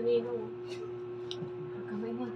oh. Kamay na.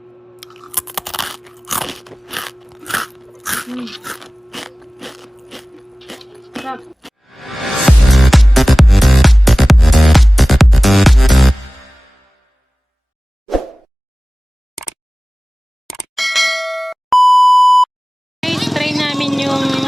Mm. Sarap.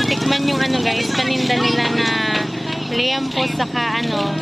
Tikman yung ano guys, paninda nila na liam po saka ano,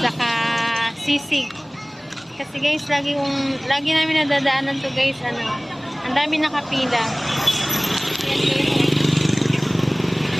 saka sisig. Kasi guys, lagi kong lagi namin nadadaanan to guys, ano, ang dami nakapila. Yan guys.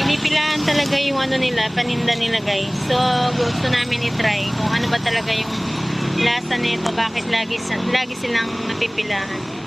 Pinipilahan talaga yung ano nila, paninda nila guys. So, gusto namin i-try kung ano ba talaga yung lasa nito, bakit lagi lagi silang napipilahan.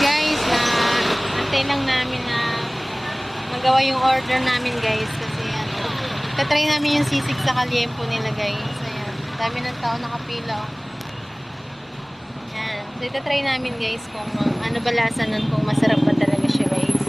Guys, na antay lang namin na magawa yung order namin guys ano, tatry namin yung sisig sa kaliempo nila guys. Ayan, dami ng tao nakapila. Oh. Yan, so itatry namin guys kung uh, ano ba lasa nun, kung masarap ba talaga siya guys.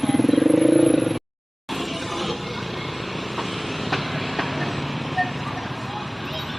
Yan.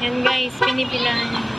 Yan guys, pinipilahan niya.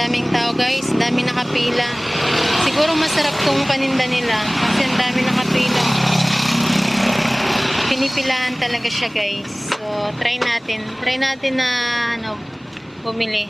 Daming tao guys, dami nakapila. Siguro masarap tong paninda nila kasi ang dami nakapila. Pinipilahan talaga siya guys. So, try natin. Try natin na ano, bumili.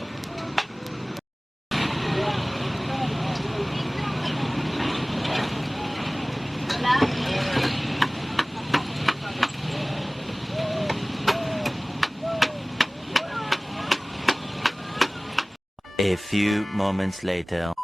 A few moments later.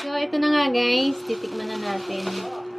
So, ito na nga guys. Titikman na natin.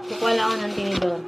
Kukuha lang ako ng tinidor.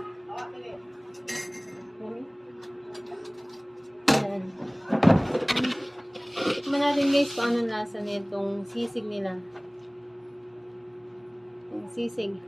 Ayan. Tikman natin guys kung anong lasa nitong sisig nila. Yung sisig.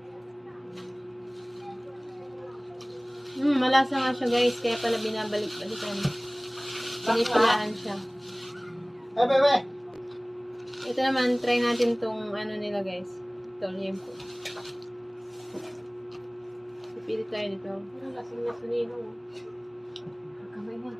Hmm, malasa nga siya guys. Kaya pala binabalik-balikan. Pinipilahan siya. Eh, bebe. Ito naman, try natin tong ano nila guys. Ito, liempo. Pipili tayo dito. Ang lasing gasolina. oh. Kamay na.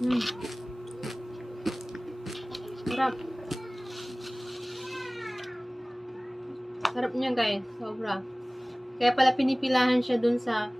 Hmm. Sarap. Sarap niya guys. Sobra. Kaya pala pinipilahan siya dun sa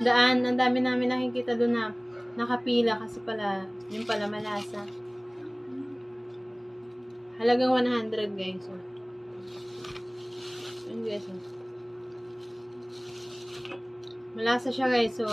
daan. Ang dami namin nakikita dun na nakapila kasi pala, yun pala malasa. Halagang 100 guys. Oh. Yun guys. Oh. Malasa siya guys. So,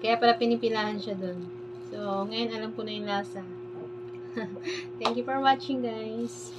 kaya pala pinipilahan siya dun. So, ngayon alam ko na yung lasa. Thank you for watching guys.